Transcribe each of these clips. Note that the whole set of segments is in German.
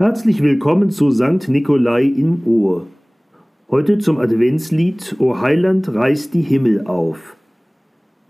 Herzlich willkommen zu Sankt Nikolai im Ohr. Heute zum Adventslied O Heiland reißt die Himmel auf.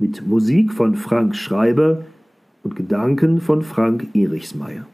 Mit Musik von Frank Schreiber und Gedanken von Frank Erichsmeier.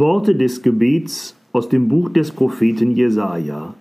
Worte des Gebets aus dem Buch des Propheten Jesaja.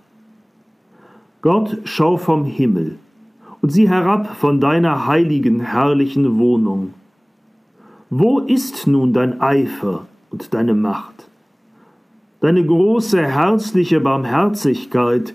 Gott, schau vom Himmel und sieh herab von deiner heiligen, herrlichen Wohnung. Wo ist nun dein Eifer und deine Macht? Deine große, herzliche Barmherzigkeit,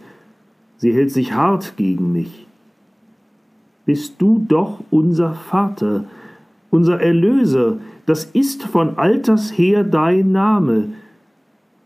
sie hält sich hart gegen mich. Bist du doch unser Vater, unser Erlöser, das ist von alters her dein Name.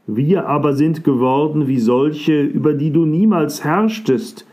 Wir aber sind geworden wie solche, über die du niemals herrschtest,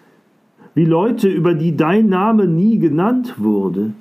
wie Leute, über die dein Name nie genannt wurde.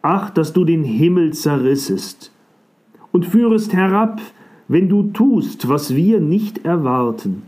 Ach, dass du den Himmel zerrissest und führest herab, wenn du tust, was wir nicht erwarten.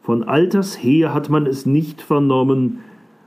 Von alters her hat man es nicht vernommen,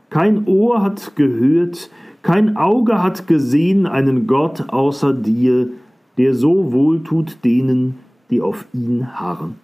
kein Ohr hat gehört, kein Auge hat gesehen einen Gott außer dir, der so wohltut denen, die auf ihn harren.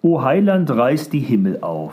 O Heiland reißt die Himmel auf.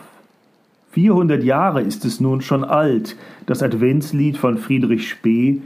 400 Jahre ist es nun schon alt, das Adventslied von Friedrich Spee,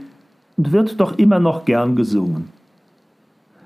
und wird doch immer noch gern gesungen.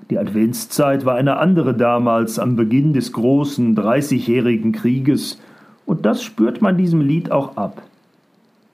Die Adventszeit war eine andere damals am Beginn des großen Dreißigjährigen Krieges, und das spürt man diesem Lied auch ab.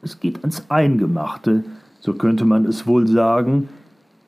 Es geht ans Eingemachte, so könnte man es wohl sagen,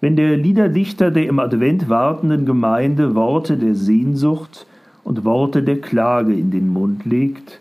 wenn der Liederdichter der im Advent wartenden Gemeinde Worte der Sehnsucht, und Worte der Klage in den Mund legt,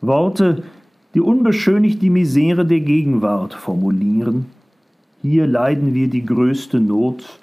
Worte, die unbeschönigt die Misere der Gegenwart formulieren. Hier leiden wir die größte Not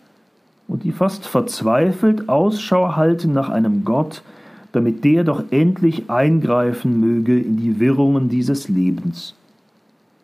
und die fast verzweifelt Ausschau halten nach einem Gott, damit der doch endlich eingreifen möge in die Wirrungen dieses Lebens.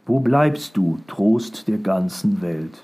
Wo bleibst du, Trost der ganzen Welt?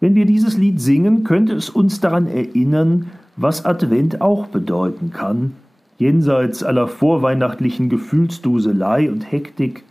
Wenn wir dieses Lied singen, könnte es uns daran erinnern, was Advent auch bedeuten kann, jenseits aller vorweihnachtlichen Gefühlsduselei und Hektik,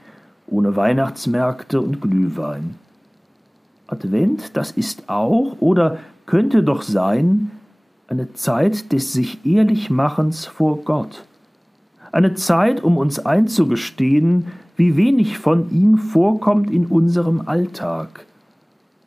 ohne Weihnachtsmärkte und Glühwein. Advent, das ist auch oder könnte doch sein eine Zeit des sich Ehrlichmachens vor Gott, eine Zeit, um uns einzugestehen, wie wenig von ihm vorkommt in unserem Alltag,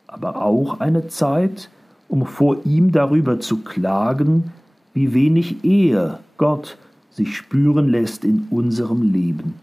aber auch eine Zeit, um vor ihm darüber zu klagen, wie wenig er, Gott, sich spüren lässt in unserem Leben.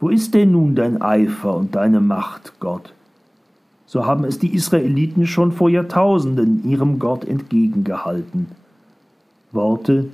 Wo ist denn nun dein Eifer und deine Macht, Gott? So haben es die Israeliten schon vor Jahrtausenden ihrem Gott entgegengehalten. Worte,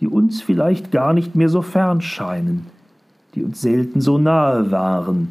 die uns vielleicht gar nicht mehr so fern scheinen, die uns selten so nahe waren,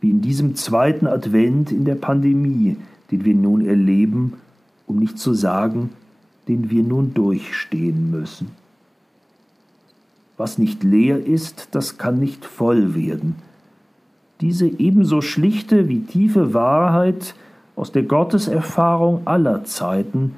wie in diesem zweiten Advent in der Pandemie, den wir nun erleben, um nicht zu sagen, den wir nun durchstehen müssen. Was nicht leer ist, das kann nicht voll werden. Diese ebenso schlichte wie tiefe Wahrheit aus der Gotteserfahrung aller Zeiten,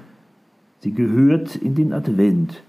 sie gehört in den Advent.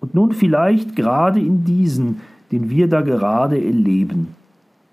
Und nun vielleicht gerade in diesen, den wir da gerade erleben,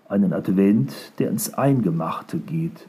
einen Advent, der ins Eingemachte geht.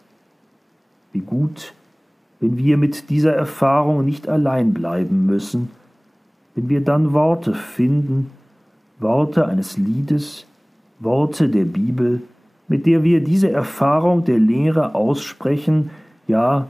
Wie gut, wenn wir mit dieser Erfahrung nicht allein bleiben müssen, wenn wir dann Worte finden, Worte eines Liedes, Worte der Bibel, mit der wir diese Erfahrung der Lehre aussprechen, ja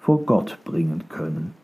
vor Gott bringen können.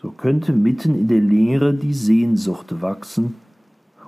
So könnte mitten in der Lehre die Sehnsucht wachsen,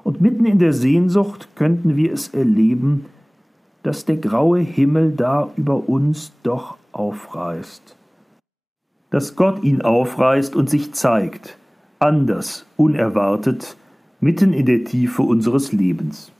und mitten in der Sehnsucht könnten wir es erleben, dass der graue Himmel da über uns doch aufreißt. Dass Gott ihn aufreißt und sich zeigt, anders, unerwartet, mitten in der Tiefe unseres Lebens.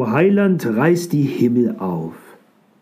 O Heiland, reiß die Himmel auf.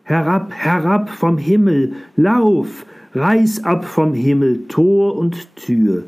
Herab, herab vom Himmel, lauf, reiß ab vom Himmel Tor und Tür,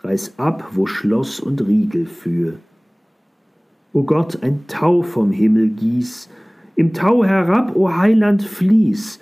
reiß ab, wo Schloss und Riegel für. O Gott, ein Tau vom Himmel gieß, im Tau herab, o Heiland, fließ,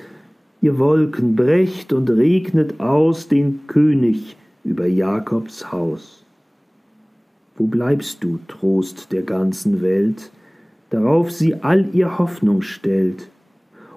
ihr Wolken brecht und regnet aus den König über Jakobs Haus. Wo bleibst du, Trost der ganzen Welt? Darauf sie all ihr Hoffnung stellt.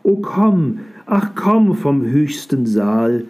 O komm, ach komm vom höchsten Saal,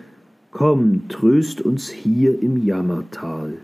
komm, tröst uns hier im Jammertal.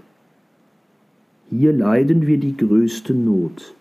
Hier leiden wir die größte Not,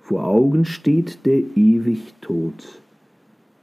vor Augen steht der ewig Tod.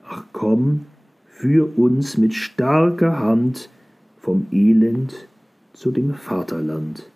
Ach komm, führ uns mit starker Hand vom Elend zu dem Vaterland.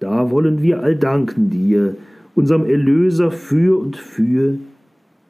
Da wollen wir all danken dir, unserem Erlöser für und für,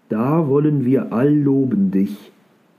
da wollen wir all loben dich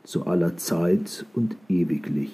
zu aller Zeit und ewiglich.